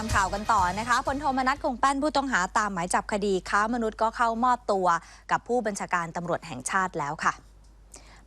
ามข่าวกันต่อนะคะพลโทมนัสคงแป้นผู้ต้องหาตามหมายจับคดีค้ามนุษย์ก็เข้ามอบตัวกับผู้บัญชาการตำรวจแห่งชาติแล้วค่ะ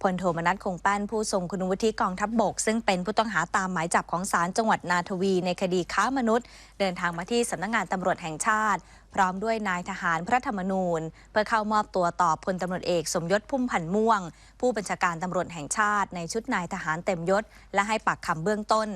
พลโทมนัสคงแป้นผู้ทรงคุณวุฒิกองทัพบบก ซึ่งเป็นผู้ต้องหาตามหมายจับของศาลจังหวัดนาทวีในคดีค้ามนุษย์ เดินทางมาที่สำนักงานตำรวจแห่งชาติ พร้อมด้วยนายทหารพระธรรมนูญ เพื่อเข้ามอบตัวต่อพลตำรวจเอกสมยศพุ่มพันธ์ม่วง ผู้บัญชาการตำรวจแห่งชาติ ในชุดนายทหารเต็มยศ และให้ปากคำเบื้องต้น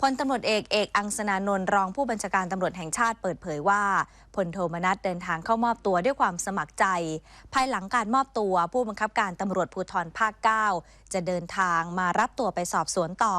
พลตำรวจเอกเอกอังสนานนท์รองผู้บัญชาการตำรวจแห่งชาติเปิดเผยว่าพลโทมนัสเดินทางเข้ามอบตัวด้วยความสมัครใจ ภายหลังการมอบตัวผู้บังคับการตำรวจภูธรภาค 9 จะเดินทางมารับตัวไปสอบสวนต่อ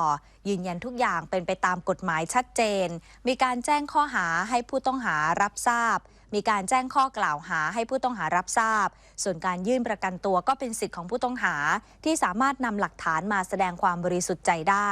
ยืนยันทุกอย่างเป็นไปตามกฎหมายชัดเจน มีการแจ้งข้อหาให้ผู้ต้องหารับทราบ มีการแจ้งข้อกล่าวหาให้ผู้ต้องหารับทราบ ส่วนการยื่นประกันตัวก็เป็นสิทธิ์ของผู้ต้องหาที่สามารถนำหลักฐานมาแสดงความบริสุทธิ์ใจได้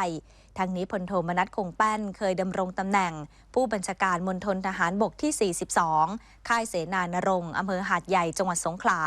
ทั้งนี้พลโทมนัสคงแป้นเคยดำรงตำแหน่ง ผู้บัญชาการมณฑลทหารบกที่ 42 ค่ายเสนานรงค์อำเภอหาดใหญ่จังหวัดสงขลา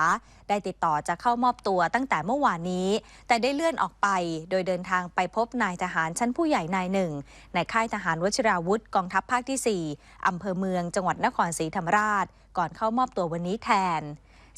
ได้ติดต่อจะเข้ามอบตัวตั้งแต่เมื่อวานนี้ แต่ได้เลื่อนออกไป โดยเดินทางไปพบนายทหารชั้นผู้ใหญ่นายหนึ่ง ในค่ายทหารวชิราวุธกองทัพภาคที่ 4 อำเภอเมืองจังหวัดนครศรีธรรมราช ก่อนเข้ามอบตัววันนี้แทน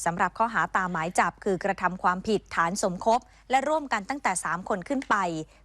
สำหรับข้อหาตามหมายจับคือกระทำความผิดฐานสมคบ และร่วมกันตั้งแต่ 3 คนขึ้นไป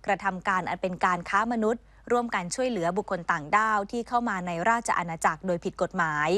กระทำการอันเป็นการค้ามนุษย์ ร่วมกันช่วยเหลือบุคคลต่างด้าวที่เข้ามาในราชอาณาจักรโดยผิดกฎหมาย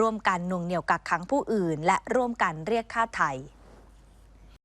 ร่วมกันน่วงเหนี่ยวกักขังผู้อื่น และร่วมกันเรียกค่าไถ่